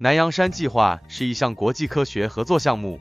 南洋山计划是一项国际科学合作项目，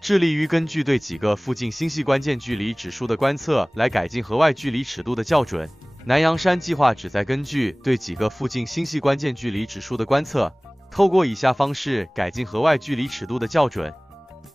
致力于根据对几个附近星系关键距离指数的观测来改进河外距离尺度的校准。南洋山计划旨在根据对几个附近星系关键距离指数的观测，透过以下方式改进河外距离尺度的校准：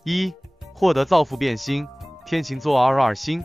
一、获得造父变星、天琴座 R 二星、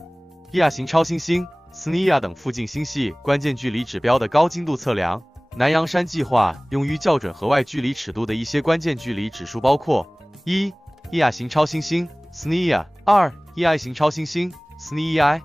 亚型超新星、斯尼亚等附近星系关键距离指标的高精度测量。南洋山计划用于校准河外距离尺度的一些关键距离指数包括：一、亚型超新星 （SNEA）；二、E-I 型超新星 （SNEI）；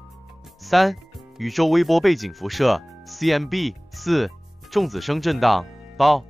三、宇宙微波背景辐射 （CMB）；四、重子声振荡 （BAW）；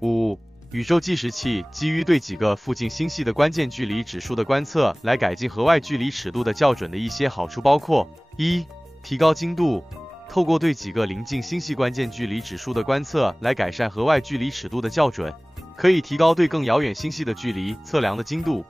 五、宇宙计时器基于对几个附近星系的关键距离指数的观测来改进河外距离尺度的校准的一些好处包括：一、提高精度。透过对几个邻近星系关键距离指数的观测来改善河外距离尺度的校准，可以提高对更遥远星系的距离测量的精度。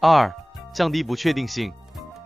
二、降低不确定性。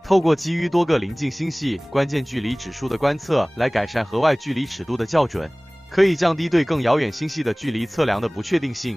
透过基于多个邻近星系关键距离指数的观测来改善河外距离尺度的校准，可以降低对更遥远星系的距离测量的不确定性。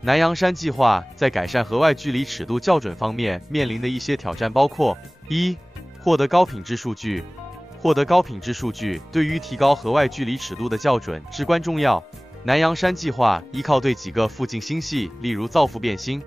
南洋山计划在改善河外距离尺度校准方面面临的一些挑战包括：一、获得高品质数据。获得高品质数据对于提高核外距离尺度的校准至关重要。南洋山计划依靠对几个附近星系，例如造父变星、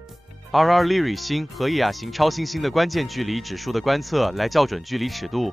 RR Lyrae 星和伊亚型超新星的关键距离指数的观测来校准距离尺度。